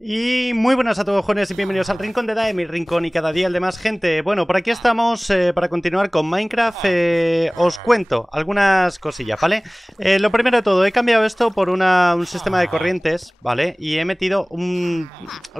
Y muy buenas a todos jóvenes y bienvenidos al Rincón de Dae, mi rincón y cada día el de más gente Bueno, por aquí estamos eh, para continuar con Minecraft eh, Os cuento algunas cosillas, ¿vale? Eh, lo primero de todo, he cambiado esto por un sistema de corrientes, ¿vale? Y he metido un...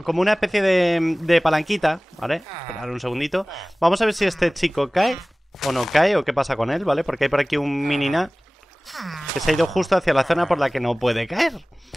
como una especie de, de palanquita, ¿vale? Esperar un segundito Vamos a ver si este chico cae o no cae o qué pasa con él, ¿vale? Porque hay por aquí un minina que se ha ido justo hacia la zona por la que no puede caer.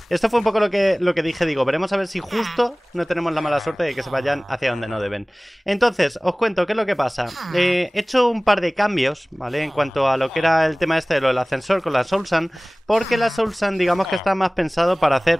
Esto fue un poco lo que, lo que dije, digo, veremos a ver si justo no tenemos la mala suerte de que se vayan hacia donde no deben. Entonces, os cuento qué es lo que pasa. Eh, he hecho un par de cambios, ¿vale? En cuanto a lo que era el tema este de lo del ascensor con la Soulsan, porque la Soulsan digamos que está más pensado para hacer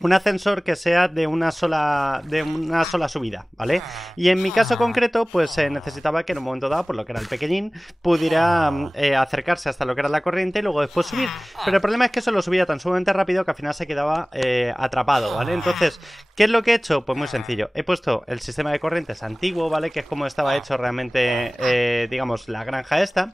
un ascensor que sea de una sola de una sola subida, ¿vale? Y en mi caso concreto, pues se necesitaba que en un momento dado, por lo que era el pequeñín, pudiera mm, eh, acercarse hasta lo que era la corriente y luego después subir. Pero el problema es que eso lo subía tan sumamente rápido que al final se quedaba eh, atrapado, ¿vale? Entonces, ¿qué es lo que he hecho? Pues muy sencillo. He puesto el sistema de corrientes antiguo, ¿vale? Que es como estaba hecho realmente, eh, digamos, la granja esta.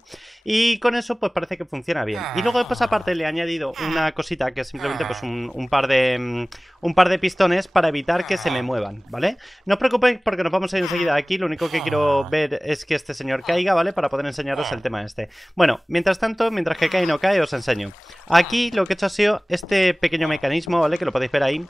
Y con eso, pues parece que funciona bien. Y luego después aparte le he añadido una cosita que es simplemente pues un par de mm, un par de pistones para evitar que se me muevan, ¿vale? No os preocupéis porque nos vamos a ir enseguida aquí, lo único que quiero ver es que este señor caiga, ¿vale? Para poder enseñaros el tema este. Bueno, mientras tanto, mientras que cae y no cae, os enseño. Aquí lo que he hecho ha sido este pequeño mecanismo, ¿vale? Que lo podéis ver ahí,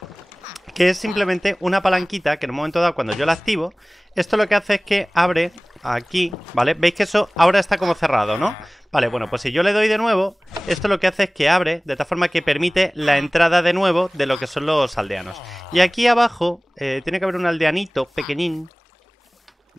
que es simplemente una palanquita que en un momento dado cuando yo la activo, esto lo que hace es que abre aquí, ¿vale? Veis que eso ahora está como cerrado, ¿no? Vale, bueno, pues si yo le doy de nuevo, esto lo que hace es que abre, de tal forma que permite la entrada de nuevo de lo que son los aldeanos. Y aquí abajo eh, tiene que haber un aldeanito pequeñín,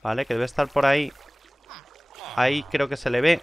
¿vale? Que debe estar por ahí. Ahí creo que se le ve.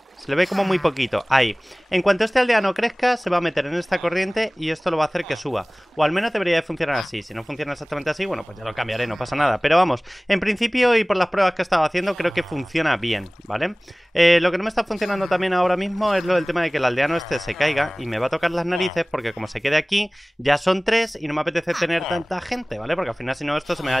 Se le ve como muy poquito, ahí. En cuanto este aldeano crezca, se va a meter en esta corriente Y esto lo va a hacer que suba. O al menos debería de funcionar así. Si no funciona exactamente así, bueno, pues ya lo cambiaré, no pasa nada. Pero vamos, en principio y por las pruebas que he estado haciendo Creo que funciona bien, ¿vale? Eh, lo que no me está funcionando también ahora mismo Es lo del tema de que el aldeano este se caiga Y me va a tocar las narices porque como se quede aquí Ya son tres y no me apetece tener tanta gente, ¿vale? Porque al final si no esto se me va a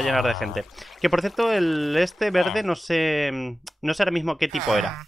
llenar de gente. Que por cierto, el este verde no sé... No sé ahora mismo qué tipo era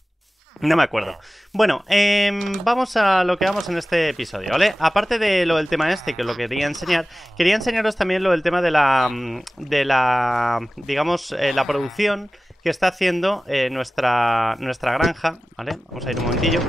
no me acuerdo. Bueno, eh, vamos a lo que vamos en este episodio, ¿vale? Aparte de lo del tema este, que lo quería enseñar, quería enseñaros también lo del tema de la, mm, de la, digamos, eh, la producción que está haciendo eh, nuestra, nuestra granja, ¿vale? Vamos a ir un momentillo.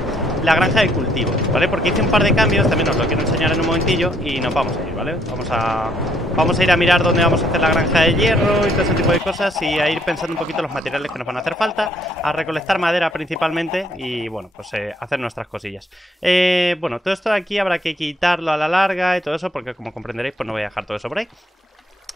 La granja de cultivo, ¿vale? Porque hice un par de cambios, también os lo quiero enseñar en un momentillo y nos vamos a ir, ¿vale? Vamos a, vamos a ir a mirar dónde vamos a hacer la granja de hierro y todo ese tipo de cosas y a ir pensando un poquito los materiales que nos van a hacer falta, a recolectar madera principalmente y, bueno, pues eh, hacer nuestras cosillas. Eh, bueno, todo esto de aquí habrá que quitarlo a la larga y todo eso porque, como comprenderéis, pues no voy a dejar todo eso por ahí.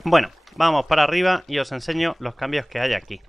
Bueno, vamos para arriba y os enseño los cambios que hay aquí.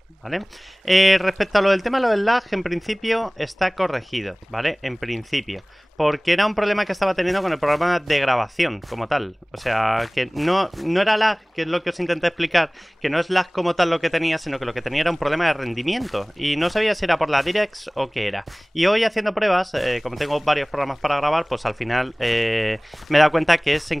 ¿vale? Eh, respecto a lo del tema lo del lag, en principio está corregido, ¿vale? En principio. Porque era un problema que estaba teniendo con el programa de grabación como tal. O sea, que no, no era lag, que es lo que os intenté explicar, que no es lag como tal lo que tenía, sino que lo que tenía era un problema de rendimiento. Y no sabía si era por la Directs o qué era. Y hoy haciendo pruebas, eh, como tengo varios programas para grabar, pues al final eh, me he dado cuenta que es en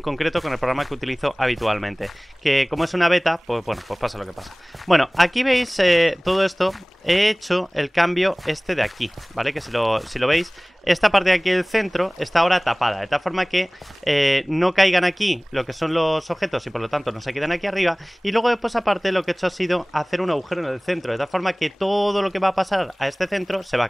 concreto con el programa que utilizo habitualmente. Que como es una beta, pues bueno, pues pasa lo que pasa. Bueno, aquí veis todo esto he hecho el cambio este de aquí, ¿vale? Que si lo, veis, esta parte de aquí del centro está ahora tapada, de tal forma que eh, no caigan aquí lo que son los objetos y por lo tanto no se quedan aquí arriba. Y luego después aparte lo que he hecho ha sido hacer un agujero en el centro, de tal forma que todo lo que va a pasar a este centro se va a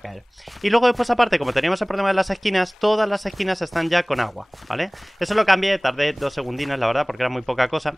caer. Y luego después aparte, como teníamos el problema de las esquinas, todas las esquinas están ya con agua, ¿vale? Eso lo cambié, tardé dos segundinos la verdad porque era muy poca cosa.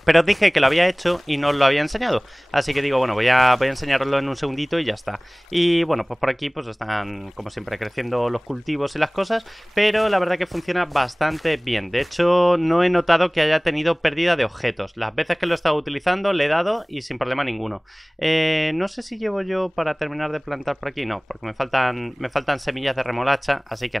Pero os dije que lo había hecho y no os lo había enseñado. Así que digo, bueno, voy a, voy a enseñaroslo en un segundito y ya está. Y bueno, pues por aquí pues están como siempre creciendo los cultivos y las cosas, pero la verdad que funciona bastante bien. De hecho, no he notado que haya tenido pérdida de objetos. Las veces que lo he estado utilizando le he dado y sin problema ninguno. Eh, no sé si llevo yo para terminar de plantar por aquí, no, porque me faltan, me faltan semillas de remolacha, así que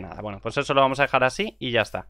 nada, bueno, pues eso lo vamos a dejar así y ya está.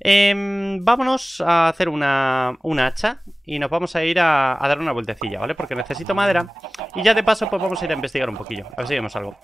Em, vámonos a hacer una, hacha y nos vamos a ir a, dar una vueltecilla, ¿vale? Porque necesito madera y ya de paso pues vamos a ir a investigar un poquillo, a ver si vemos algo.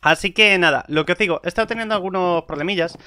Así que nada, lo que os digo, he estado teniendo algunos problemillas,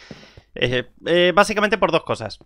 eh, eh, básicamente por dos cosas.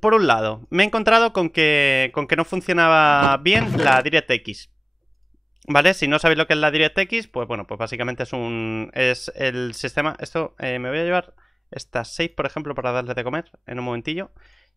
Por un lado, me he encontrado con que, con que no funcionaba bien la DirectX. ¿Vale? Si no sabéis lo que es la DirectX, pues bueno, pues básicamente es un... es el sistema... Esto eh, me voy a llevar estas 6, por ejemplo, para darle de comer en un momentillo.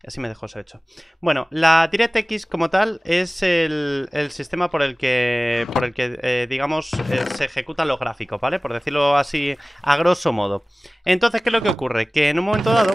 así me dejo eso hecho. Bueno, la DirectX como tal es el, sistema por el que, por el que eh, digamos, eh, se ejecutan los gráficos, ¿vale? Por decirlo así a grosso modo. Entonces, ¿qué es lo que ocurre? Que en un momento dado...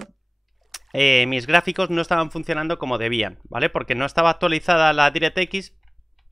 Eh, mis gráficos no estaban funcionando como debían, ¿vale? Porque no estaba actualizada la DirectX,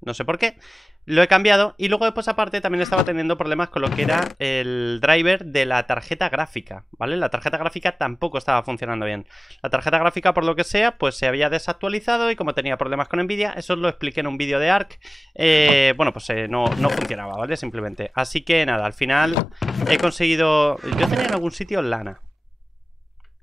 no sé por qué, lo he cambiado y luego después aparte también estaba teniendo problemas con lo que era el driver de la tarjeta gráfica, ¿vale? La tarjeta gráfica tampoco estaba funcionando bien. La tarjeta gráfica, por lo que sea, pues se había desactualizado y como tenía problemas con Nvidia, eso lo expliqué en un vídeo de ARC, eh, bueno, pues eh, no, no funcionaba, ¿vale? Simplemente. Así que nada, al final he conseguido... Yo tenía en algún sitio lana.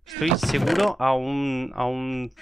Estoy seguro a un... a un...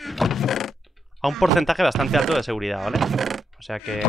a un porcentaje bastante alto de seguridad, ¿vale? O sea que...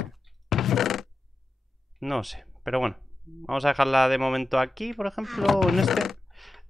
No sé, pero bueno. Vamos a dejarla de momento aquí, por ejemplo, en este.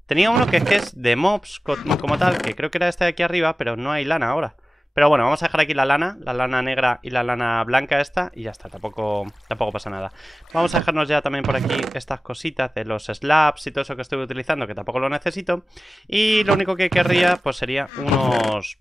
Tenía uno que es que es de mobs como tal, que creo que era este de aquí arriba, pero no hay lana ahora. Pero bueno, vamos a dejar aquí la lana, la lana negra y la lana blanca esta y ya está, tampoco, tampoco pasa nada. Vamos a dejarnos ya también por aquí estas cositas de los slabs y todo eso que estoy utilizando, que tampoco lo necesito. Y lo único que querría, pues sería unos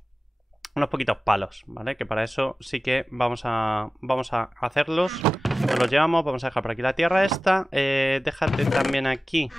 unos poquitos palos, ¿vale? Que para eso sí que vamos a, vamos a hacerlos. Nos los llevamos, vamos a dejar por aquí la tierra esta. Eh, déjate también aquí,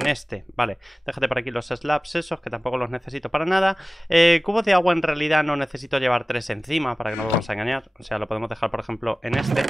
en este, vale. Déjate por aquí los slabs esos, que tampoco los necesito para nada. Eh, cubos de agua en realidad no necesito llevar tres encima para que no vamos a engañar. O sea, lo podemos dejar, por ejemplo, en este.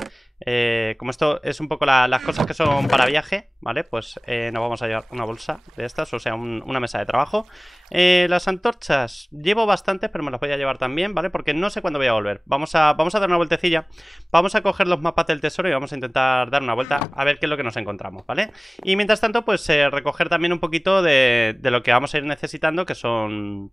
Eh, como esto es un poco las cosas que son para viaje, ¿vale? Pues nos vamos a llevar una bolsa de estas, o sea, una mesa de trabajo. las antorchas, llevo bastantes, pero me las voy a llevar también, ¿vale? Porque no sé cuándo voy a volver. Vamos a, vamos a dar una vueltecilla. Vamos a coger los mapas del tesoro y vamos a intentar dar una vuelta a ver qué es lo que nos encontramos, ¿vale? Y mientras tanto, pues eh, recoger también un poquito de, de lo que vamos a ir necesitando, que son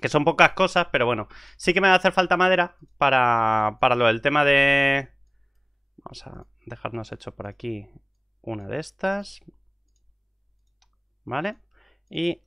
que son pocas cosas, pero bueno, sí que me va a hacer falta madera para, para lo del tema de... Vamos a dejarnos hecho por aquí una de estas. ¿Vale? Y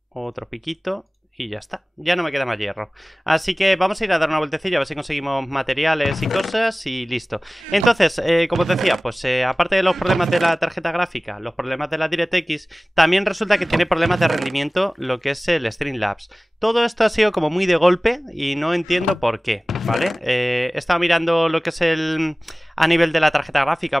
otro piquito y ya está, ya no me queda más hierro. Así que vamos a ir a dar una vueltecilla A ver si conseguimos materiales y cosas Y listo. Entonces, eh, como te decía, pues eh, aparte de los problemas de la tarjeta gráfica Los problemas de la DirectX También resulta que tiene problemas de rendimiento Lo que es el Streamlabs. Todo esto ha sido como muy de golpe Y no entiendo por qué, ¿vale? Eh, he estado mirando lo que es el... A nivel de la tarjeta gráfica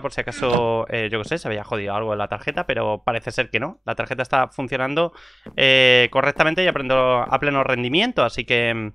Por si acaso, yo qué sé, se había jodido algo en la tarjeta Pero parece ser que no. La tarjeta está funcionando correctamente Y aprendo a pleno rendimiento, así que... Mm,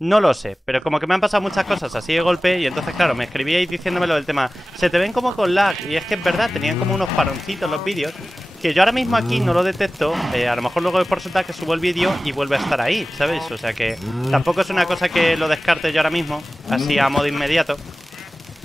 no lo sé, pero como que me han pasado muchas cosas así de golpe Y entonces claro, me escribíais diciéndomelo del tema Se te ven como con lag, y es que es verdad Tenían como unos paroncitos los vídeos Que yo ahora mismo aquí no lo detecto eh, A lo mejor luego por resulta que subo el vídeo y vuelve a estar ahí, ¿sabéis? O sea que tampoco es una cosa que lo descarte yo ahora mismo Así a modo inmediato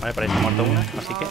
Vale, por ahí ha muerto una, así que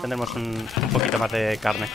tendremos un poquito más de carne.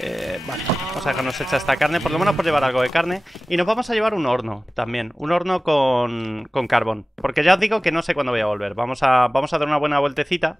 Eh, vale, vamos a dejarnos hecha esta carne Por lo menos por llevar algo de carne. Y nos vamos a llevar un horno también Un horno con, con carbón. Porque ya os digo que no sé cuándo voy a volver. Vamos a, vamos a dar una buena vueltecita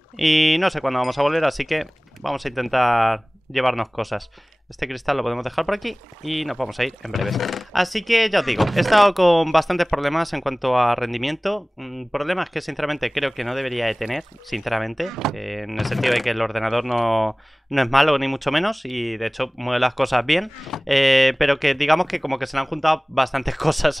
Y no sé cuándo vamos a volver Así que vamos a intentar llevarnos cosas este cristal lo podemos dejar por aquí y nos vamos a ir en breves. Así que ya os digo, he estado con bastantes problemas en cuanto a rendimiento. Mm, problemas que sinceramente creo que no debería de tener, sinceramente. en el sentido de que el ordenador no, no, es malo ni mucho menos y de hecho mueve las cosas bien. Eh, pero que digamos que como que se le han juntado bastantes cosas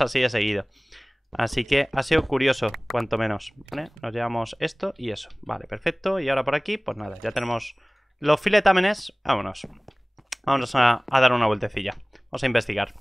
así de seguido. Así que ha sido curioso, cuanto menos. Nos llevamos esto y eso. Vale, perfecto. Y ahora por aquí, pues nada, ya tenemos los filetámenes. Vámonos. Vamos a, dar una vueltecilla. Vamos a investigar.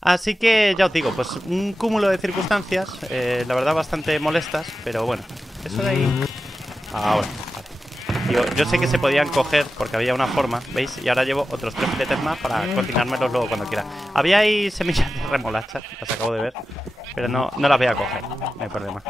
Así que ya os digo, pues un cúmulo de circunstancias, eh, la verdad bastante molestas, pero bueno, eso de ahí... Ahora, vale. yo sé que se podían coger porque había una forma, ¿veis? Y ahora llevo otros tres filetes más para cocinármelos luego cuando quiera. Había ahí semillas de remolacha, las acabo de ver, pero no, no las voy a coger, no hay problema.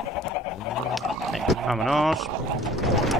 vámonos.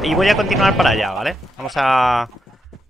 Y voy a continuar para allá, ¿vale? Vamos a...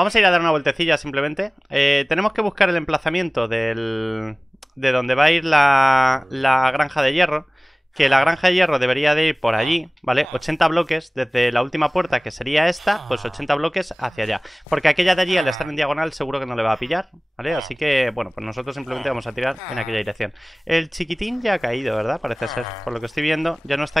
Vamos a ir a dar una vueltecilla simplemente. Eh, tenemos que buscar el emplazamiento del, de donde va a ir la, la granja de hierro. Que la granja de hierro debería de ir por allí, ¿vale? 80 bloques desde la última puerta, que sería esta, pues 80 bloques hacia allá. Porque aquella de allí, al estar en diagonal, seguro que no le va a pillar, ¿vale? Así que, bueno, pues nosotros simplemente vamos a tirar en aquella dirección. El chiquitín ya ha caído, ¿verdad? Parece ser, por lo que estoy viendo. Ya no está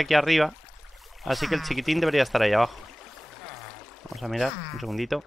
aquí arriba. Así que el chiquitín debería estar ahí abajo. Vamos a mirar, un segundito.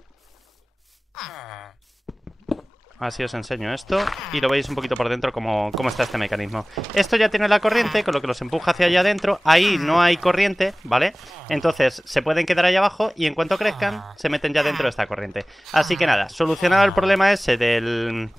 Así os enseño esto y lo veis un poquito por dentro cómo, cómo, está este mecanismo. Esto ya tiene la corriente, con lo que los empuja hacia allá adentro. Ahí no hay corriente, ¿vale? Entonces se pueden quedar ahí abajo y en cuanto crezcan se meten ya dentro de esta corriente. Así que nada, solucionado el problema ese del...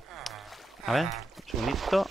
A ver, un segundito.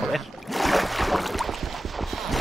Joder.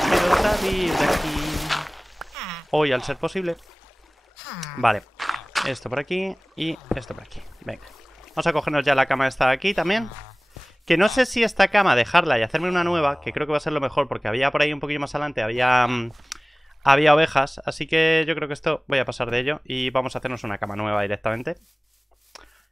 Quiero salir de aquí. Hoy, al ser posible. Vale. Esto por aquí y esto por aquí. Venga. Vamos a cogernos ya la cama esta de aquí también. Que no sé si esta cama dejarla y hacerme una nueva, que creo que va a ser lo mejor, porque había por ahí un poquillo más adelante, había... Mm, había ovejas, así que yo creo que esto voy a pasar de ello y vamos a hacernos una cama nueva directamente.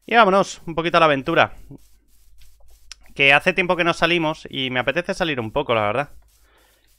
Y vámonos, un poquito a la aventura. Que hace tiempo que no salimos y me apetece salir un poco, la verdad.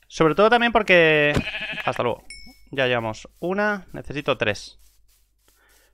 Sobre todo también porque... Hasta luego. Ya llevamos una, necesito tres.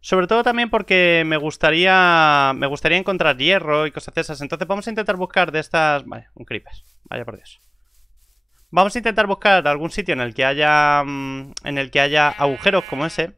Sobre todo también porque me gustaría me gustaría encontrar hierro y cosas de esas. Entonces vamos a intentar buscar de estas... Vale, un creeper. Vaya por Dios. Vamos a intentar buscar algún sitio en el que haya... Mm, en el que haya agujeros como ese.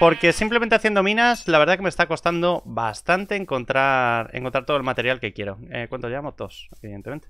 Porque simplemente haciendo minas, la verdad que me está costando bastante encontrar, encontrar todo el material que quiero. Eh, ¿Cuánto llevamos? Dos, evidentemente.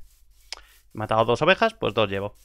He matado dos ovejas, pues dos llevo.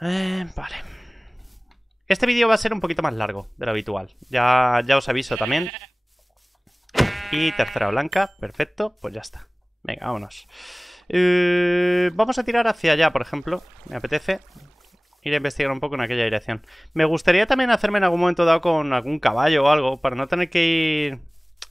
Eh, vale. Este vídeo va a ser un poquito más largo de lo habitual. Ya, ya os aviso también. Y tercera blanca, perfecto, pues ya está. Venga, vámonos. Eh, vamos a tirar hacia allá, por ejemplo. Me apetece ir a investigar un poco en aquella dirección. Me gustaría también hacerme en algún momento dado con algún caballo o algo, para no tener que ir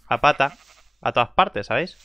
a pata a todas partes, ¿sabéis?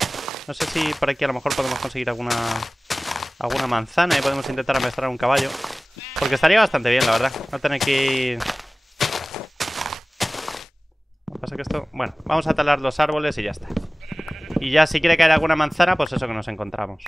No sé si por aquí a lo mejor podemos conseguir alguna alguna manzana y podemos intentar amestrar un caballo. Porque estaría bastante bien, la verdad. No tener que ir... pasa que esto... Bueno, vamos a talar los árboles y ya está. Y ya si quiere caer alguna manzana, pues eso que nos encontramos.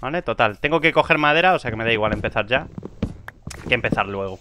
¿Vale? Total. Tengo que coger madera, o sea que me da igual empezar ya. Que empezar luego.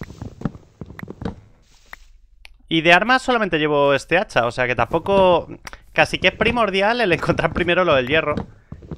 Y de armas solamente llevo este hacha, o sea que tampoco... Casi que es primordial el encontrar primero lo del hierro.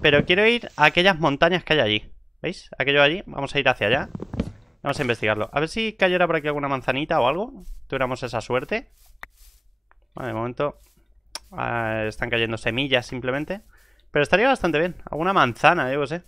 Pero quiero ir a aquellas montañas que hay allí. ¿Veis? Aquello allí. Vamos a ir hacia allá. Vamos a investigarlo. A ver si cayera por aquí alguna manzanita o algo. Tuviéramos esa suerte. Vale, de momento ah, están cayendo semillas simplemente. Pero estaría bastante bien. Alguna manzana, yo sé.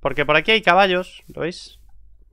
Porque por aquí hay caballos, ¿lo veis?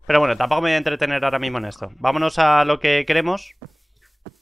Pero bueno, tampoco me voy a entretener ahora mismo en esto. Vámonos a lo que queremos.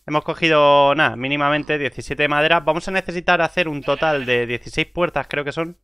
Hemos cogido, nada, mínimamente 17 de madera. Vamos a necesitar hacer un total de 16 puertas, creo que son.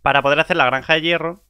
Para poder hacer la granja de hierro.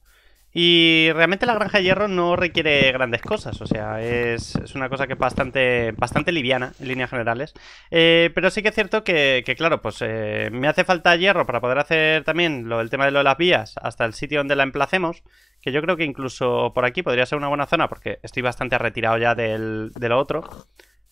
Y realmente la granja de hierro no requiere grandes cosas, o sea, es, una cosa que es bastante, bastante liviana en líneas generales. Eh, pero sí que es cierto que, claro, pues eh, me hace falta hierro para poder hacer también lo del tema de, lo de las vías hasta el sitio donde la emplacemos, que yo creo que incluso por aquí podría ser una buena zona porque estoy bastante retirado ya del, de lo otro.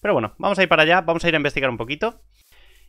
Pero bueno, vamos a ir para allá, vamos a ir a investigar un poquito.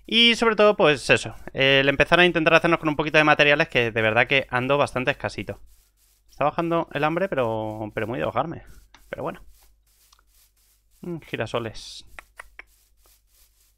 Y sobre todo, pues eso, el empezar a intentar hacernos con un poquito de materiales que de verdad que ando bastante escasito. Está bajando el hambre, pero, pero muy de ahogarme. Pero bueno. Mm, girasoles.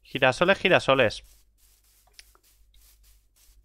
Girasoles, girasoles.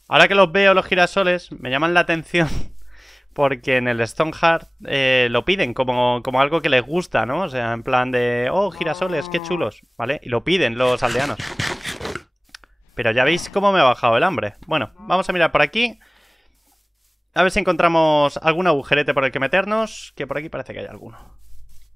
Ahora que los veo los girasoles, me llaman la atención porque en el Stoneheart eh, lo piden como, como, algo que les gusta, ¿no? O sea, en plan de, oh, girasoles, qué chulos, ¿vale? Y lo piden los aldeanos. Pero ya veis cómo me ha bajado el hambre. Bueno, vamos a mirar por aquí. A ver si encontramos algún agujerete por el que meternos. Que por aquí parece que hay alguno.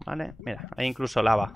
Vale, mira, hay incluso lava.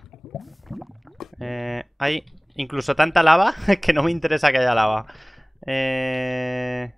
Eh, hay incluso tanta lava que no me interesa que haya lava. Eh...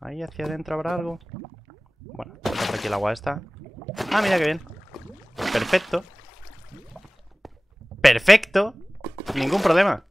Ahí hacia adentro habrá algo. Bueno, por aquí el agua esta. Ah, mira qué bien. Perfecto. Perfecto. Ningún problema.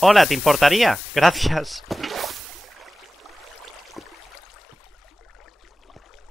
Hola, ¿te importaría? Gracias.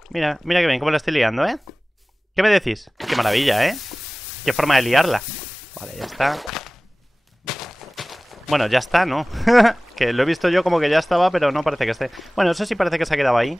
Mira, mira qué bien, cómo la estoy liando, ¿eh? ¿Qué me decís? Qué maravilla, ¿eh? Qué forma de liarla. Vale, ya está. Bueno, ya está, ¿no? que lo he visto yo como que ya estaba, pero no parece que esté. Bueno, eso sí parece que se ha quedado ahí.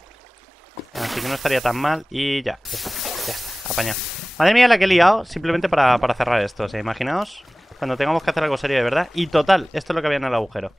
Así que no estaría tan mal Y ya, ya está, ya está, apañado. Madre mía la que he liado simplemente para, para cerrar esto O imaginaos cuando tengamos que hacer algo serio de verdad. Y total, esto es lo que había en el agujero.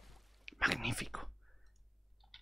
Magnífico.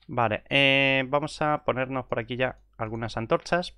Vale, eh, vamos a ponernos por aquí ya algunas antorchas.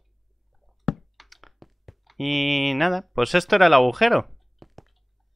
Y nada, pues esto era el agujero.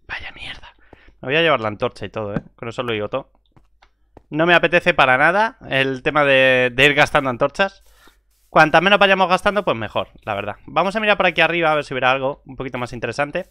Vaya mierda. Me voy a llevar la antorcha y todo, ¿eh? Con eso lo digo todo. No me apetece para nada el tema de, ir gastando antorchas. Cuanta menos vayamos gastando, pues mejor, la verdad. Vamos a mirar por aquí arriba a ver si hubiera algo un poquito más interesante.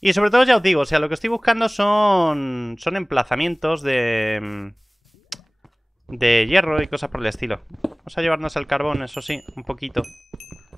Y sobre todo, ya os digo, o sea, lo que estoy buscando son, son emplazamientos de, de hierro y cosas por el estilo. Vamos a llevarnos el carbón, eso sí, un poquito.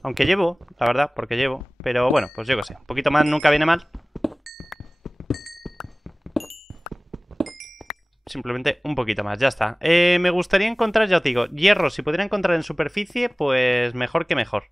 Aunque llevo, la verdad, porque llevo. Pero bueno, pues yo qué sé, un poquito más nunca viene mal. Simplemente un poquito más, ya está. Eh, me gustaría encontrar, ya os digo, hierro. Si pudiera encontrar en superficie, pues mejor que mejor.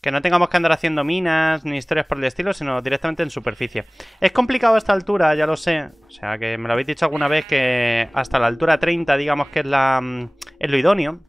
Que no tengamos que andar haciendo minas ni historias por el estilo, sino directamente en superficie. Es complicado a esta altura, ya lo sé. O sea, que me lo habéis dicho alguna vez que hasta la altura 30, digamos que es, la, mm, es lo idóneo.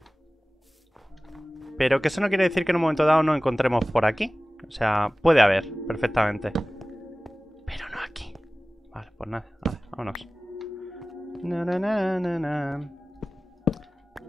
Pero que eso no quiere decir que en un momento dado no encontremos por aquí. O sea, puede haber, perfectamente. Pero no aquí. Vale, pues nada. Vale, vámonos.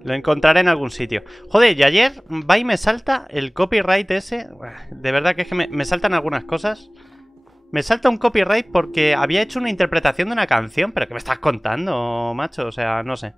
Lo encontraré en algún sitio. Joder, y ayer va y me salta el copyright ese. De verdad que es que me, me, saltan algunas cosas. Me salta un copyright porque había hecho una interpretación de una canción. Pero ¿qué me estás contando, macho? O sea, no sé.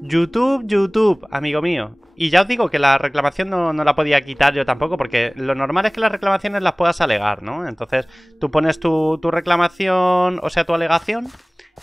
YouTube, YouTube, amigo mío. Y ya os digo que la reclamación no, la podía quitar yo tampoco, porque lo normal es que las reclamaciones las puedas alegar, ¿no? Entonces tú pones tu, reclamación, o sea, tu alegación,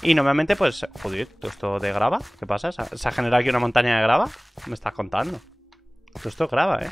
y normalmente, pues, joder, ¿todo esto de grava? ¿Qué pasa? ¿Se ha generado aquí una montaña de grava? Me estás contando. Todo esto es grava, ¿eh?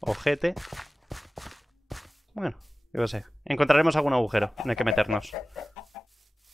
Ojete. Bueno, yo sé. Encontraremos algún agujero en el que meternos.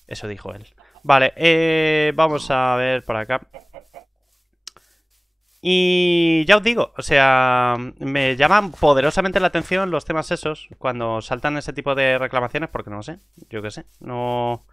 Eso dijo él. Vale, eh, vamos a ver por acá. Y ya os digo, o sea, me llaman poderosamente la atención los temas esos cuando saltan ese tipo de reclamaciones porque no lo sé, yo qué sé, no,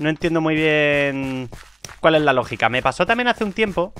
no entiendo muy bien cuál es la lógica. Me pasó también hace un tiempo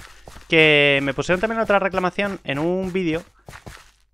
que me pusieron también otra reclamación en un vídeo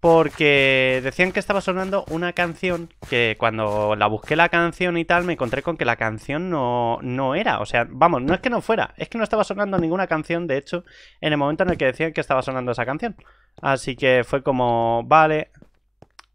porque decían que estaba sonando una canción que cuando la busqué la canción y tal me encontré con que la canción no, no era. O sea, vamos, no es que no fuera, es que no estaba sonando ninguna canción, de hecho, en el momento en el que decían que estaba sonando esa canción. Así que fue como, vale,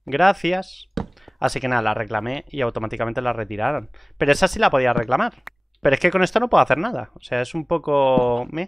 gracias. Así que nada, la reclamé y automáticamente la retiraron. Pero esa sí la podía reclamar. Pero es que con esto no puedo hacer nada. O sea, es un poco... ¿me?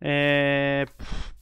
Eh...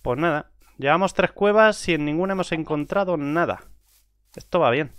Pues nada, llevamos tres cuevas y en ninguna hemos encontrado nada. Esto va bien.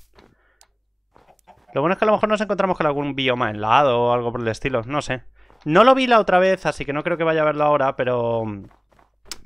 Lo bueno es que a lo mejor nos encontramos con algún bioma en lado o algo por el estilo, no sé. No lo vi la otra vez, así que no creo que vaya a verlo ahora, pero...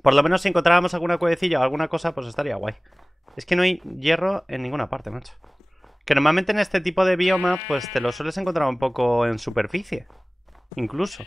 Por lo menos si encontráramos alguna cuevecilla o alguna cosa, pues estaría guay. Es que no hay hierro en ninguna parte, macho. Que normalmente en este tipo de bioma, pues te lo sueles encontrar un poco en superficie. Incluso.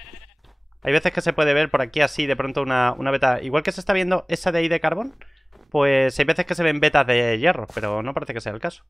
Hay veces que se puede ver por aquí así de pronto una, una beta. Igual que se está viendo esa de ahí de carbón, pues hay veces que se ven betas de hierro, pero no parece que sea el caso.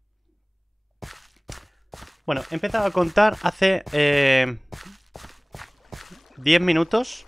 Bueno, he empezado a contar hace eh, 10 minutos,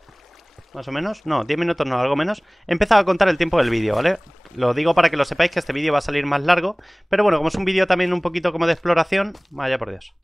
más o menos. No, 10 minutos no, algo menos. He empezado a contar el tiempo del vídeo, ¿vale? Lo digo para que lo sepáis que este vídeo va a salir más largo. Pero bueno, como es un vídeo también un poquito como de exploración... Vaya por Dios.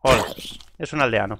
Hola, es un aldeano.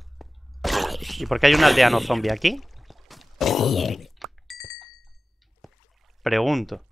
¿Y por qué hay un aldeano zombie aquí? Pregunto.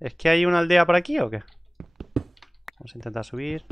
¿Es que hay una aldea por aquí o qué? Vamos a intentar subir.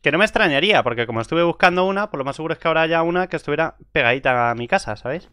Que no me extrañaría, porque como estuve buscando una, por lo más seguro es que ahora haya una que estuviera pegadita a mi casa, ¿sabéis?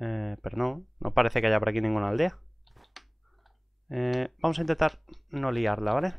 Eh, pero no, no parece que haya por aquí ninguna aldea. Eh, vamos a intentar no liarla, ¿vale?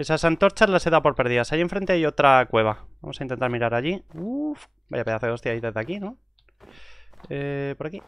Esas antorchas las he dado por perdidas. Ahí enfrente hay otra cueva. Vamos a intentar mirar allí. Uf, vaya pedazo de hostia ahí desde aquí, ¿no? Eh, por aquí.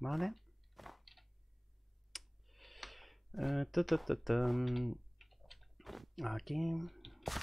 Vale. Eh, aquí.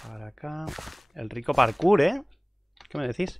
Para acá. El rico parkour, ¿eh? ¿Qué me decís?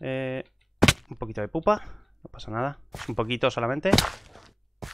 Eh, un poquito de pupa. No pasa nada. Un poquito solamente.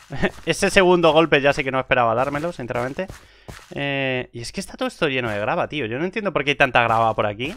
Ese segundo golpe ya sé que no esperaba dármelo, sinceramente. Eh, y es que está todo esto lleno de grava, tío. Yo no entiendo por qué hay tanta grava por aquí.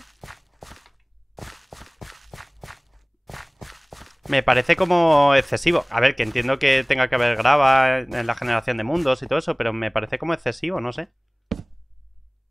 Me parece como excesivo. A ver, que entiendo que tenga que haber grava en la generación de mundos y todo eso, pero me parece como excesivo, no sé.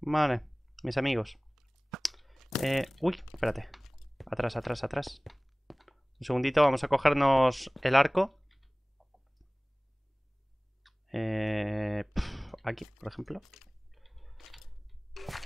Vale, mis amigos. Eh, uy, espérate. Atrás, atrás, atrás. Un segundito, vamos a cogernos el arco. Eh, aquí, por ejemplo.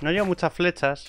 No llevo muchas flechas.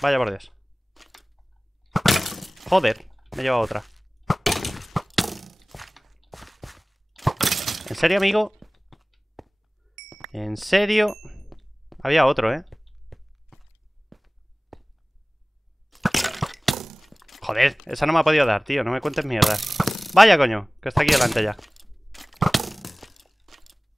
Vaya por Dios. Joder, me lleva otra. ¿En serio, amigo? ¿En serio? Había otro, ¿eh? Joder, esa no me ha podido dar, tío. No me cuentes mierdas. Vaya, coño, que está aquí delante ya.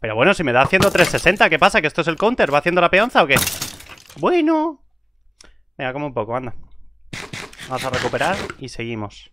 Pero bueno, si me da haciendo 360, ¿qué pasa? ¿Que esto es el counter? ¿Va haciendo la peonza o qué? Bueno. Venga, como un poco, anda. Vamos a recuperar y seguimos.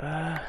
Ah.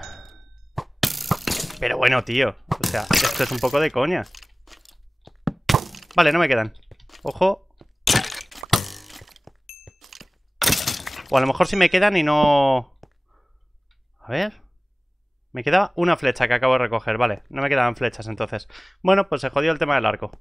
Pero bueno, tío. O sea, esto es un poco de coña. Vale, no me quedan. Ojo. O a lo mejor sí me quedan y no... A ver... Me quedaba una flecha que acabo de recoger, vale. No me quedaban flechas entonces. Bueno, pues se jodió el tema del arco.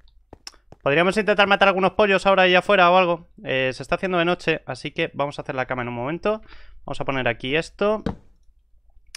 Podríamos intentar matar algunos pollos ahora ahí afuera o algo. Eh, se está haciendo de noche, así que vamos a hacer la cama en un momento. Vamos a poner aquí esto.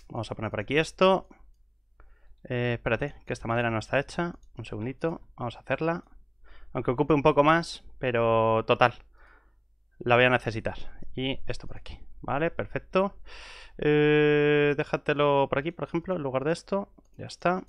Vamos a poner por aquí esto. Eh, espérate, que esta madera no está hecha. Un segundito, vamos a hacerla. Aunque ocupe un poco más, pero total. La voy a necesitar. Y esto por aquí. Vale, perfecto. Eh, déjatelo por aquí, por ejemplo, en lugar de esto. Ya está.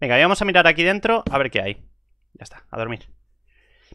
Venga, vamos a mirar aquí dentro a ver qué hay. Ya está, a dormir.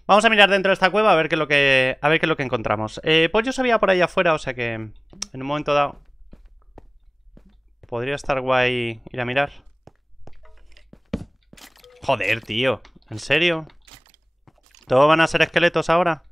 Vamos a mirar dentro de esta cueva a ver qué es lo que, a ver qué es lo que encontramos. Eh, pollos había por ahí afuera, o sea que en un momento dado podría estar guay ir a mirar. Joder, tío. ¿En serio? ¿Todos van a ser esqueletos ahora?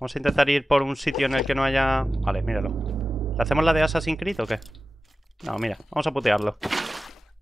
Vamos a intentar ir por un sitio en el que no haya... Vale, míralo. ¿Le hacemos la de Assassin's Creed o qué? No, mira, vamos a putearlo.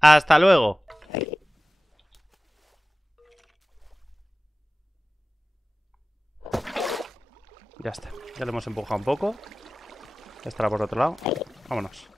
¡Hasta luego! Ya está. Ya lo hemos empujado un poco. Ya estará por otro lado. Vámonos.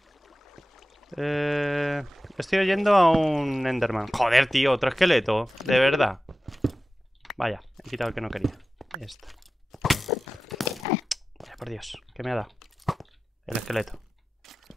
Eh, estoy oyendo a un Enderman. Joder, tío, otro esqueleto. De verdad. Vaya, he quitado el que no quería. Esta por Dios, ¿qué me ha dado? El esqueleto.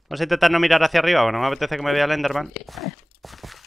Vamos a intentar no mirar hacia arriba, bueno, me apetece que me vea el Enderman.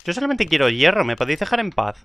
Yo solamente quiero hierro, ¿me podéis dejar en paz?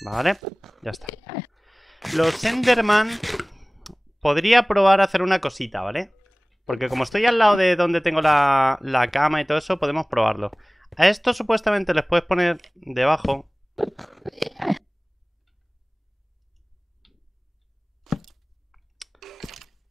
Vale, ya está. Los Enderman Podría probar a hacer una cosita, ¿vale? Porque como estoy al lado de donde tengo la, la cama y todo eso, podemos probarlo. A esto supuestamente les puedes poner debajo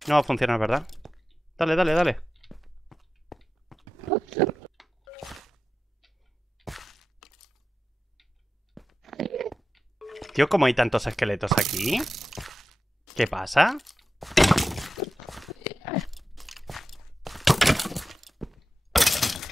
no va a funcionar, ¿verdad? Dale, dale, dale. Tío, ¿cómo hay tantos esqueletos aquí? ¿Qué pasa?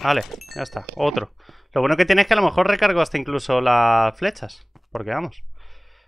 Vale, ya está, otro Lo bueno que tiene es que a lo mejor recargo hasta incluso las flechas Porque vamos.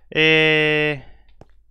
Eh...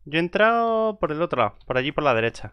Yo he entrado por el otro lado Por allí por la derecha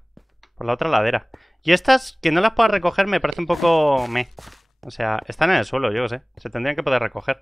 Por la otra ladera. Y estas, que no las pueda recoger me parece un poco... me. O sea, están en el suelo, yo sé Se tendrían que poder recoger.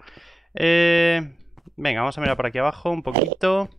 Eh... Venga, vamos a mirar por aquí abajo un poquito.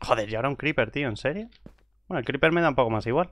Joder, y ahora un creeper, tío, ¿en serio? Bueno, el creeper me da un poco más igual.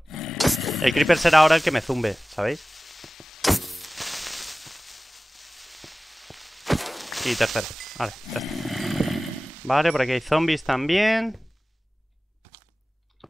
El creeper será ahora el que me zumbe, ¿sabéis? Y tercero. Vale, Vale, por aquí hay zombies también.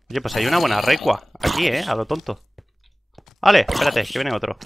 Oye, pues hay una buena recua. Aquí, ¿eh? A lo tonto. Vale, espérate, que viene otro.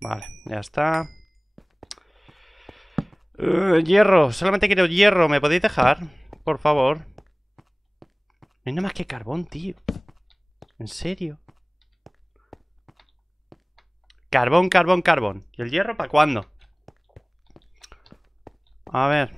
Vale, ya está. Uh, hierro, solamente quiero hierro. ¿Me podéis dejar? Por favor. No hay nada más que carbón, tío. ¿En serio? Carbón, carbón, carbón. ¿Y el hierro para cuándo? A ver.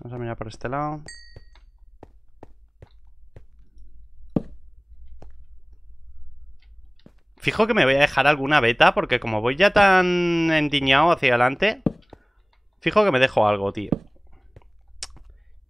Vamos a mirar por este lado. Fijo que me voy a dejar alguna beta porque como voy ya tan endiñado hacia adelante, fijo que me dejo algo, tío.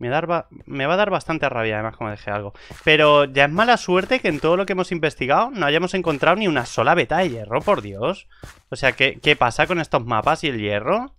Me, me va a dar bastante rabia, además, como dejé algo. Pero ya es mala suerte que en todo lo que hemos investigado no hayamos encontrado ni una sola beta de hierro, por Dios. O sea, ¿qué, qué pasa con estos mapas y el hierro?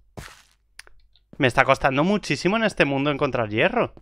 Me está costando muchísimo en este mundo encontrar hierro.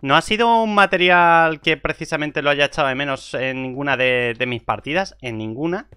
No ha sido un material que precisamente lo haya echado de menos en ninguna de, mis partidas. En ninguna.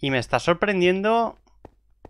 Y me está sorprendiendo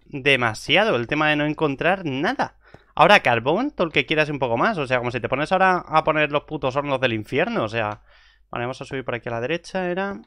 demasiado el tema de no encontrar nada. Ahora carbón, todo el que quieras un poco más. O sea, como si te pones ahora a poner los putos hornos del infierno. O sea, vale, vamos a subir por aquí a la derecha. Era...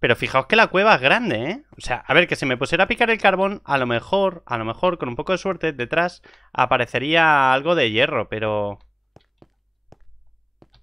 Pero fijaos que la cueva es grande, ¿eh? O sea, a ver, que si me pusiera a picar el carbón, a lo mejor, a lo mejor, con un poco de suerte, detrás aparecería algo de hierro, pero...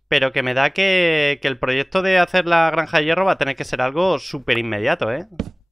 Pero que me da que, que el proyecto de hacer la granja de hierro va a tener que ser algo súper inmediato, ¿eh?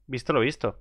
Visto lo visto.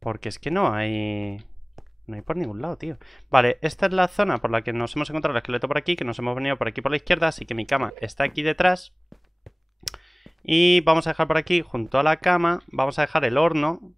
Porque es que no hay... No hay por ningún lado, tío. Vale, esta es la zona por la que nos hemos encontrado el esqueleto por aquí, que nos hemos venido por aquí por la izquierda, así que mi cama está aquí detrás. Y vamos a dejar por aquí, junto a la cama, vamos a dejar el horno.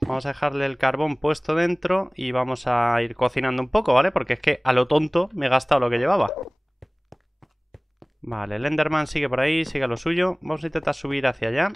Vamos a dejarle el carbón puesto dentro y vamos a ir cocinando un poco, ¿vale? Porque es que a lo tonto me he gastado lo que llevaba. Vale, el Enderman sigue por ahí, sigue lo suyo. Vamos a intentar subir hacia allá.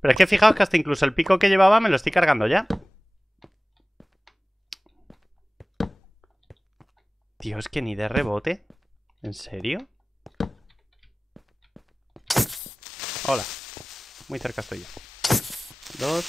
Pero es que fijaos que hasta incluso el pico que llevaba me lo estoy cargando ya. Tío, es que ni de rebote. ¿En serio? Hola. Muy cerca estoy yo. Dos.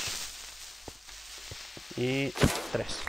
Y tres.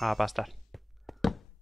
A pastar.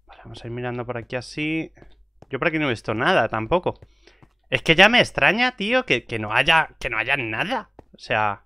Vale, vamos a ir mirando por aquí así. Yo por aquí no he visto nada tampoco. Es que ya me extraña, tío, que, no haya que no haya nada. O sea,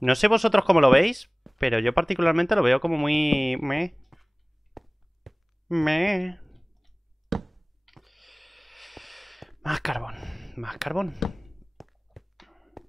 no sé vosotros cómo lo veis, pero yo particularmente lo veo como muy... Me... Me... Más carbón, más carbón.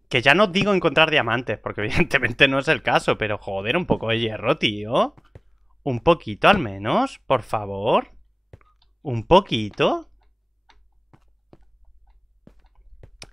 Que ya no digo encontrar diamantes, porque evidentemente no es el caso, pero joder, un poco de hierro, tío. Un poquito al menos, por favor. Un poquito.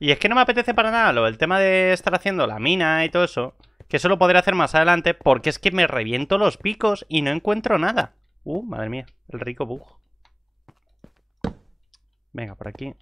Y es que no me apetece para nada lo el tema de estar haciendo la mina y todo eso. Que eso lo podré hacer más adelante porque es que me reviento los picos y no encuentro nada. Uh, madre mía, el rico bug. Venga, por aquí.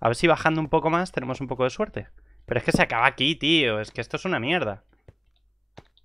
A ver si bajando un poco más tenemos un poco de suerte. Pero es que se acaba aquí, tío. Es que esto es una mierda.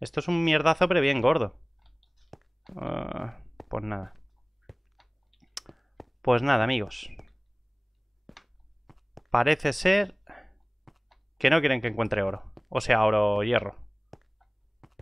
Esto es un mierdazo, pero bien gordo. Ah, pues nada. Pues nada, amigos. Parece ser que no quieren que encuentre oro. O sea, oro hierro.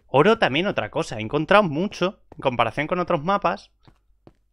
Oro también otra cosa. He encontrado mucho en comparación con otros mapas.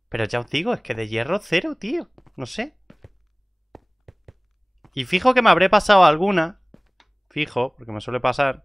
Pero ya os digo, es que de hierro cero, tío. No sé. Y fijo que me habré pasado alguna. Fijo, porque me suele pasar.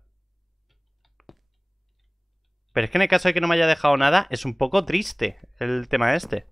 Pero es que en el caso de que no me haya dejado nada, es un poco triste el tema este.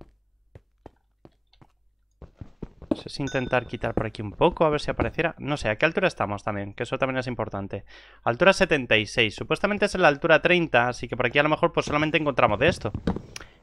Si intentar quitar por aquí un poco, a ver si apareciera. No sé, ¿a qué altura estamos también? Que eso también es importante. Altura 76. Supuestamente es en la altura 30, así que por aquí a lo mejor pues solamente encontramos de esto.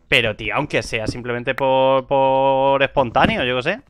Pero, tío, aunque sea simplemente por, por espontáneo, yo qué sé.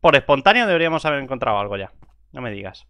Por espontáneo deberíamos haber encontrado algo ya. No me digas.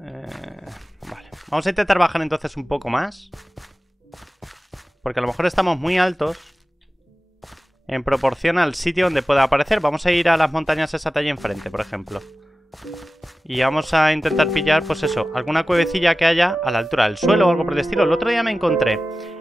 Eh, vale. Vamos a intentar bajar entonces un poco más. Porque a lo mejor estamos muy altos. En proporción al sitio donde pueda aparecer. Vamos a ir a las montañas esa talla enfrente, por ejemplo. Y vamos a intentar pillar, pues eso, alguna cuevecilla que haya a la altura del suelo o algo por el estilo. El otro día me encontré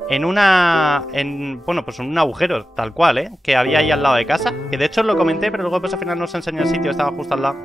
en una... En, bueno, pues en un agujero, tal cual, ¿eh? Que había ahí al lado de casa. Que de hecho lo comenté, pero luego pues al final no os enseñó el sitio, estaba justo al lado.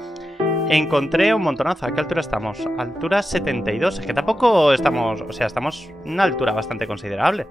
Encontré un montonazo. ¿A qué altura estamos? Altura 72. Es que tampoco estamos... O sea, estamos en una altura bastante considerable.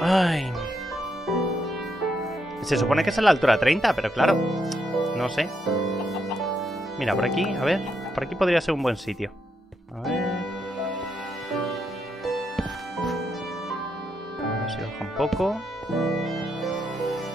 Ay... Se supone que es en la altura 30, pero claro... No sé. Mira, por aquí, a ver. Por aquí podría ser un buen sitio. A ver. A ver si baja un poco.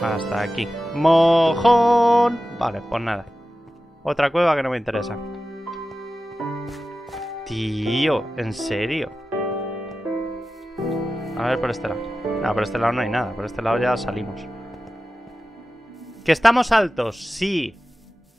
Hasta aquí. ¡Mojón! Vale, pues nada. Otra cueva que no me interesa. Tío, ¿en serio? A ver por este lado. No, por este lado no hay nada. Por este lado ya salimos. ¿Que estamos altos? Sí.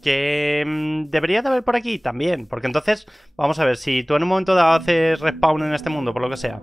Que mm, debería de haber por aquí también. Porque entonces, vamos a ver, si tú en un momento dado haces respawn en este mundo, por lo que sea,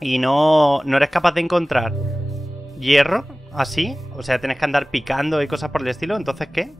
y no, no eres capaz de encontrar hierro así, o sea, tienes que andar picando y cosas por el estilo, entonces ¿qué?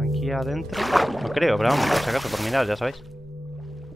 Aquí adentro. No creo, pero vamos, por si acaso, por mirar, ya sabéis.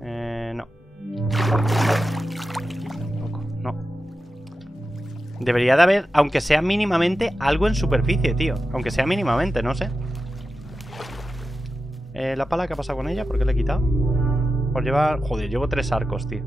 Eh, no. Debería de haber, aunque sea mínimamente, algo en superficie, tío. Aunque sea mínimamente, no sé. Eh, la pala, ¿qué ha pasado con ella? ¿Por qué la he quitado? Por llevar... Joder, llevo tres arcos, tío.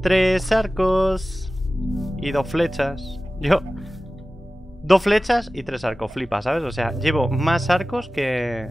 Tres arcos. Y dos flechas. Yo... Dos flechas y tres arcos. Flipa, ¿sabes? O sea, llevo más arcos que...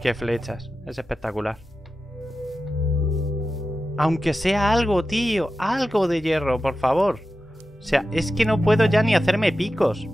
Que flechas. Es espectacular. Aunque sea algo, tío. Algo de hierro, por favor. O sea, es que no puedo ya ni hacerme picos.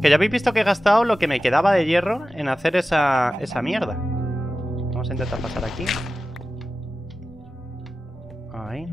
Que ya habéis visto que he gastado lo que me quedaba de hierro en hacer esa, esa mierda. Vamos a intentar pasar aquí. Ahí.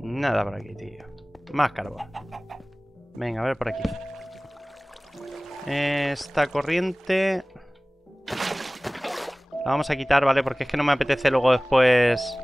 Nada por aquí, tío. Más carbón. Venga, a ver por aquí. Esta corriente... La vamos a quitar, ¿vale? Porque es que no me apetece luego después...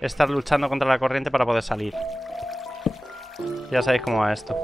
Estar luchando contra la corriente para poder salir. Ya sabéis cómo va esto.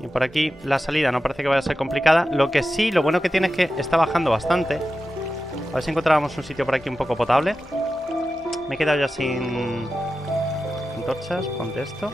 Y por aquí la salida no parece que vaya a ser complicada. Lo que sí, lo bueno que tiene es que está bajando bastante. A ver si encontrábamos un sitio por aquí un poco potable. Me he quedado ya sin antorchas, ponte esto.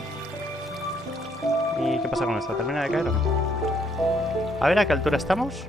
¿Y qué pasa con esto? ¿Termina de caer o no? A ver, ¿a qué altura estamos?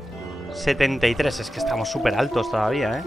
73, es que estamos súper altos todavía, ¿eh?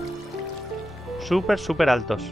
Súper, súper altos.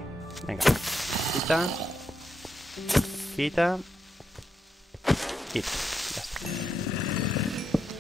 Venga, quita. Quita. Quita, ya está.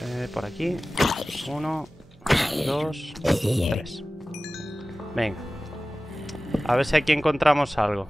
Eh, Por aquí. Uno, dos, tres. Venga. A ver si aquí encontramos algo.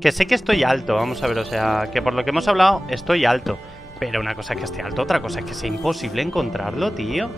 Que sé que estoy alto, vamos a ver, o sea, que por lo que hemos hablado, estoy alto. Pero una cosa es que esté alto, otra cosa es que sea imposible encontrarlo, tío.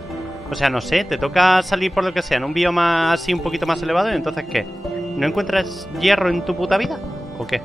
O sea, no sé, te toca salir por lo que sea en un bioma así un poquito más elevado y entonces ¿qué? ¿No encuentras hierro en tu puta vida? ¿O qué?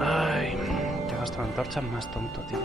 Ay, te gasto antorchas más tonto, tío.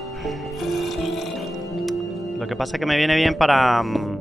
Lo que pasa es que me viene bien para... Mm,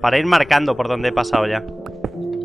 para ir marcando por donde he pasado ya.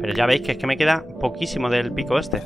Pero ya veis que es que me queda poquísimo del pico este.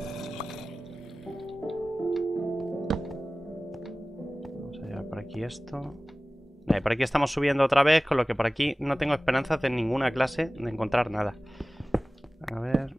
Esto. por aquí estamos subiendo otra vez, con lo que por aquí no tengo esperanzas de ninguna clase de encontrar nada. A ver...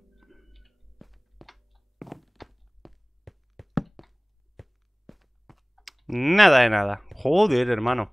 Nada de nada. Joder, hermano.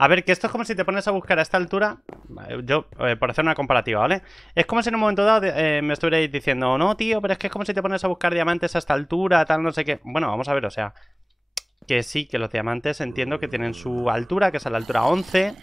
A ver, que esto es como si te pones a buscar a esta altura Yo, eh, por hacer una comparativa, ¿vale? Es como si en un momento dado eh, me estuvierais diciendo No, tío, pero es que es como si te pones a buscar diamantes a esta altura, tal, no sé qué Bueno, vamos a ver, o sea Que sí, que los diamantes entiendo que tienen su altura Que es a la altura 11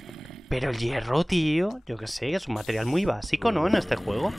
Pero el hierro, tío, yo qué sé Es un material muy básico, ¿no? En este juego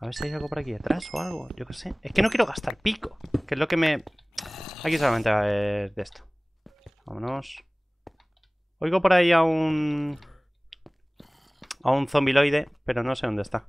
A ver si hay algo por aquí detrás o algo Yo qué sé Es que no quiero gastar pico Que es lo que me... Aquí solamente a haber de esto Vámonos Oigo por ahí a un... A un zombiloide, pero no sé dónde está.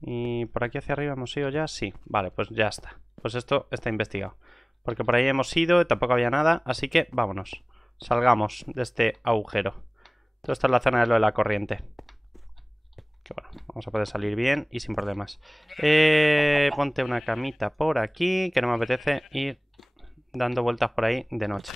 Y por aquí hacia arriba hemos ido ya, sí. Vale, pues ya está. Pues esto está investigado. Porque por ahí hemos ido y tampoco había nada, así que vámonos. Salgamos de este agujero. Todo esto es la zona de lo de la corriente. Que bueno, vamos a poder salir bien y sin problemas. Eh, ponte una camita por aquí, que no me apetece ir dando vueltas por ahí de noche.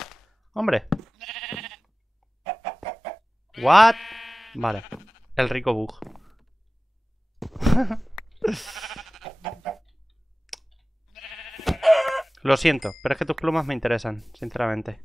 ¡Hombre! What? Vale. El rico bug. Lo siento, pero es que tus plumas me interesan, sinceramente.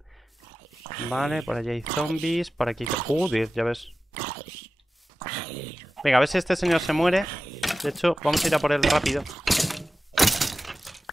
Vale, por allí hay zombies, por aquí... Joder, ya ves. Venga, a ver si este señor se muere. De hecho, vamos a ir a por él rápido.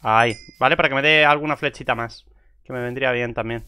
Ahí, vale, para que me dé alguna flechita más. Que me vendría bien también.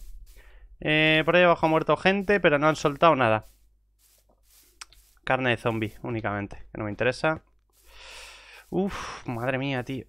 Eh, por ahí abajo ha muerto gente, pero no han soltado nada. Carne de zombie únicamente, que no me interesa. Uf, madre mía, tío.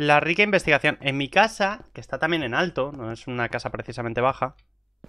La rica investigación. En mi casa, que está también en alto, no es una casa precisamente baja.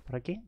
Por aquí.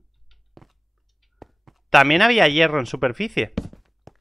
También había hierro en superficie.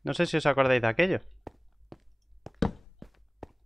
No sé si os acordáis de aquello.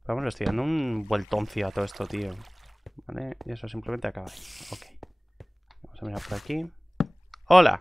Vamos, le estoy dando un vueltoncio a todo esto, tío. Vale, y eso simplemente acaba ahí. Ok. Vamos a mirar por aquí. ¡Hola!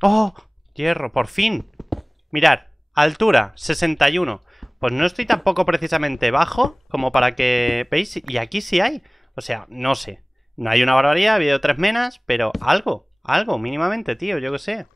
¡Oh! Hierro, por fin. Mirad, altura, 61. Pues no estoy tampoco precisamente bajo como para que... ¿Veis? Y aquí sí hay. O sea, no sé. No hay una barbaridad, ha habido tres menas, pero algo, algo, mínimamente, tío, yo qué sé.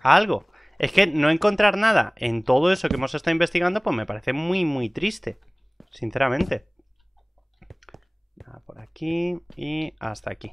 Algo. Es que no encontrar nada en todo eso que hemos estado investigando, pues me parece muy, muy triste. Sinceramente. Por aquí y hasta aquí.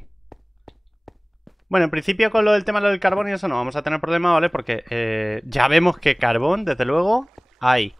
Bueno, en principio con lo del tema del carbón y eso no vamos a tener problema, ¿vale? Porque eh, ya vemos que carbón, desde luego, hay.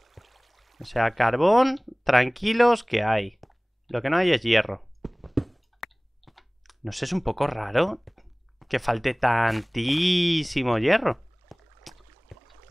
O sea, carbón, tranquilos que hay. Lo que no hay es hierro. No sé, es un poco raro que falte tantísimo hierro.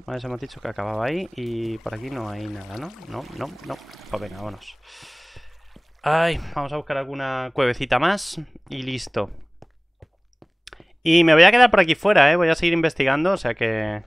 Vale, hemos dicho que acababa ahí y por aquí no hay nada, ¿no? No, no, no. Pues venga, vámonos. Ay, vamos a buscar alguna cuevecita más y listo. Y me voy a quedar por aquí fuera, ¿eh? Voy a seguir investigando, o sea que...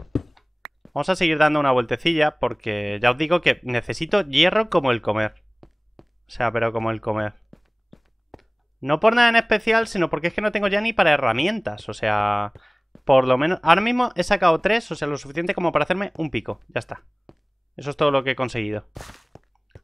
Vamos a seguir dando una vueltecilla porque ya os digo que necesito hierro como el comer. O sea, pero como el comer. No por nada en especial, sino porque es que no tengo ya ni para herramientas. O sea, por lo menos... Ahora mismo he sacado tres, o sea, lo suficiente como para hacerme un pico. Ya está. Eso es todo lo que he conseguido.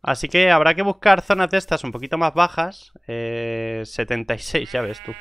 Así que habrá que buscar zonas de estas un poquito más bajas. Eh, 76, ya ves tú.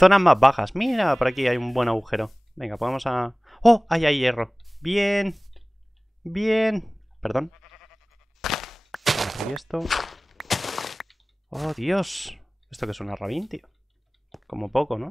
Zonas más bajas. Mira, por aquí hay un buen agujero. Venga, podemos a... ¡Oh! Ahí hay hierro. Bien. Bien. Perdón. Y esto. Oh, Dios. ¿Esto que es una rabín, tío? Como poco, ¿no?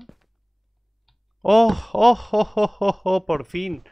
¡Oh, oh, oh, oh, oh, oh! Por fin.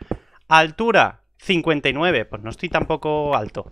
Altura, 59. Pues no estoy tampoco alto.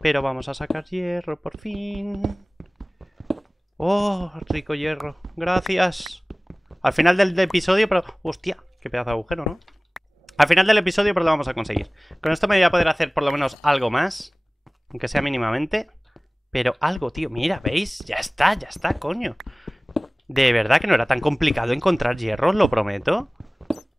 Pero vamos a sacar hierro, por fin. ¡Oh, rico hierro! Gracias. Al final del, episodio, pero... ¡Hostia! Qué pedazo de agujero, ¿no? Al final del episodio, pero lo vamos a conseguir. Con esto me voy a poder hacer por lo menos algo más. Aunque sea mínimamente. Pero algo, tío. Mira, ¿veis? Ya está, ya está, coño. De verdad que no era tan complicado encontrar hierro, lo prometo.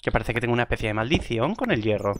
Que parece que tengo una especie de maldición con el hierro.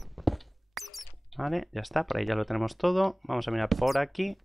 Vale, ya está, por ahí ya lo tenemos todo. Vamos a mirar por aquí.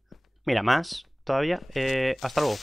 Mira, más todavía. Eh, hasta luego.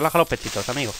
Relaja los pechitos, amigo.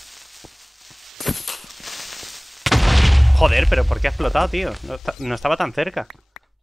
Joder, pero ¿por qué ha explotado, tío? No, estaba tan cerca.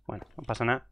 Bueno, no pasa nada.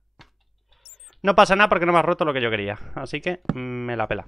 No pasa nada porque no me ha roto lo que yo quería. Así que me la pela.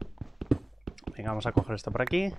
Venga, vamos a coger esto por aquí.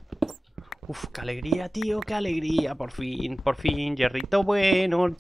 Uf, qué alegría, tío, qué alegría. Por fin, por fin. Hierrito bueno.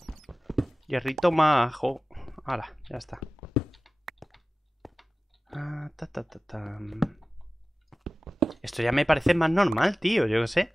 Hierrito majo. Ahora, ya está. Ah, ta, ta, ta, Esto ya me parece más normal, tío, yo qué sé.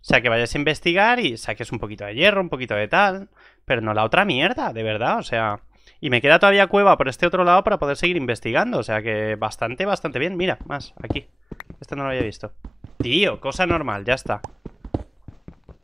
O sea, que vayas a investigar y saques un poquito de hierro, un poquito de tal. Pero no la otra mierda, de verdad, o sea... Y me queda todavía cueva por este otro lado para poder seguir investigando. O sea que bastante, bastante bien. Mira, más, aquí. Este no lo había visto. Tío, cosa normal, ya está.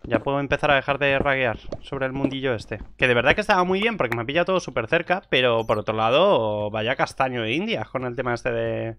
Ya puedo empezar a dejar de raguear sobre el mundillo este. Que de verdad que estaba muy bien porque me pilla todo súper cerca. Pero por otro lado, vaya castaño de India con el tema este de,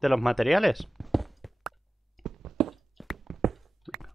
de los materiales.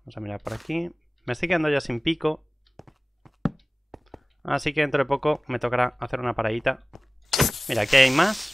Vamos a mirar por aquí. Me estoy quedando ya sin pico. Así que dentro de poco me tocará hacer una paradita. Mira, aquí hay más.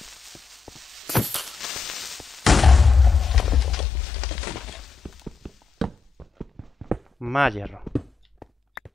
Más hierro.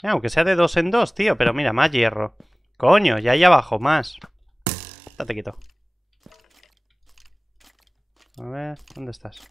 Aunque sea de dos en dos, tío. Pero mira, más hierro. Coño, y ahí abajo, más. Date quieto. A ver, ¿dónde estás?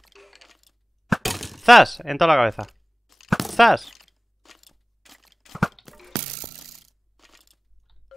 ¡Zas! En toda la cabeza. ¡Zas!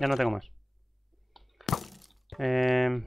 Ya no tengo más. Eh,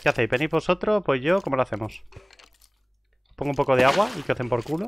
¿Qué hacéis? ¿Venís vosotros? Pues yo, ¿cómo lo hacemos? Pongo un poco de agua y que hacen por culo.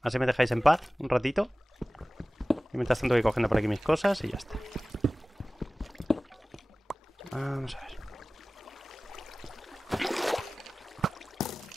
Así me dejáis en paz un ratito. Y mientras tanto voy cogiendo por aquí mis cosas y ya está. Vamos a ver.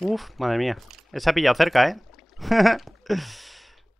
Uf, madre mía. Se ha pillado cerca, ¿eh?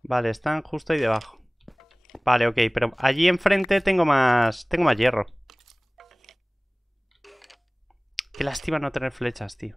vale, están justo ahí debajo. Vale, ok, pero allí enfrente tengo más... Tengo más hierro. Qué lástima no tener flechas, tío.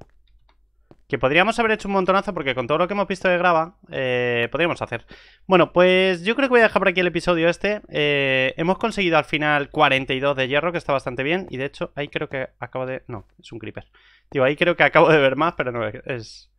Que podríamos haber hecho un montonazo porque con todo lo que hemos visto de grava, eh, podríamos hacer. Bueno, pues yo creo que voy a dejar por aquí el episodio este. Eh, hemos conseguido al final 42 de hierro, que está bastante bien. Y de hecho, ahí creo que acabo de... No, es un creeper. Tío, ahí creo que acabo de ver más, pero no es...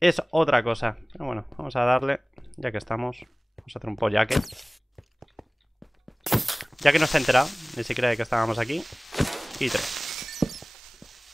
Es otra cosa. Pero bueno, vamos a darle, ya que estamos. Vamos a hacer un pollaque. Ya que no se ha enterado, ni siquiera de que estábamos aquí. Y tres.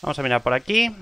Vamos a mirar por aquí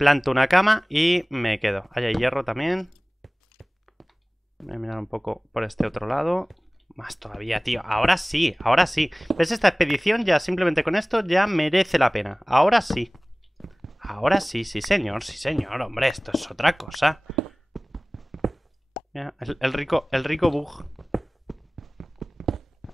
planto una cama y me quedo. Ahí hay hierro también. Voy a mirar un poco por este otro lado. Más todavía, tío. Ahora sí, ahora sí. ¿Ves? Esta expedición ya simplemente con esto ya merece la pena. Ahora sí. Ahora sí, sí señor, sí señor. Hombre, esto es otra cosa. el, rico, el rico bug.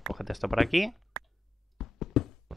Cógete esto por aquí.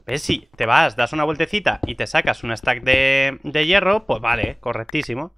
¿Ves? Si te vas, das una vueltecita y te sacas un stack de, hierro, pues vale, correctísimo.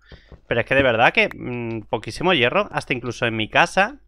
Pero es que de verdad que mm, poquísimo hierro, hasta incluso en mi casa.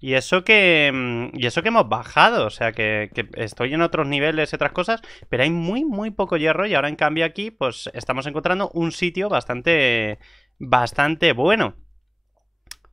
Y eso que mm, y eso que hemos bajado, o sea que, que, estoy en otros niveles y otras cosas, pero hay muy, muy poco hierro y ahora en cambio aquí pues estamos encontrando un sitio bastante, bastante bueno.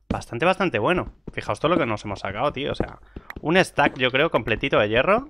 Bastante, bastante bueno. Fijaos todo lo que nos hemos sacado, tío, o sea, un stack yo creo completito de hierro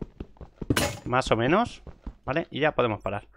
más o menos. ¿Vale? Y ya podemos parar.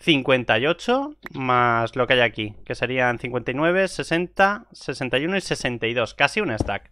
58 más lo que hay aquí, que serían 59, 60, 61 y 62. Casi un stack.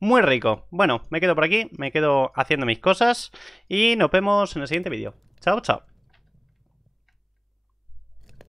Muy rico. Bueno, me quedo por aquí, me quedo haciendo mis cosas y nos vemos en el siguiente vídeo. Chao, chao.